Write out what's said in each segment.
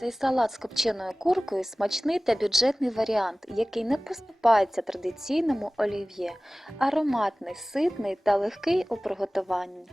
Цей салат з копченою куркою смачний та бюджетний варіант, який не поступається традиційному олів'є, ароматний, ситний та легкий у приготуванні.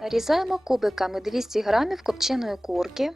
Нарізаємо кубиками 200 г копченої курки,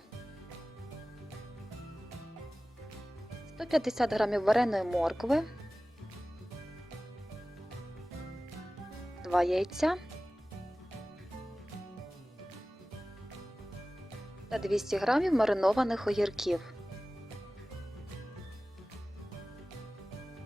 150 грамів вареної моркви, 2 яйця та 200 грамів маринованих огірків.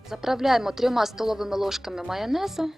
Заправляємо трьома столовими ложками майонезу.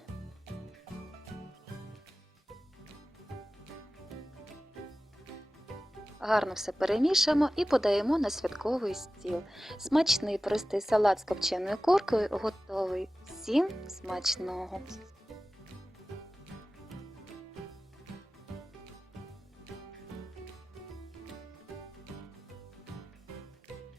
Гарно все перемішаємо і подаємо на святковий стіл. Смачний простий салат з копченою куркою готовий. Всім смачного!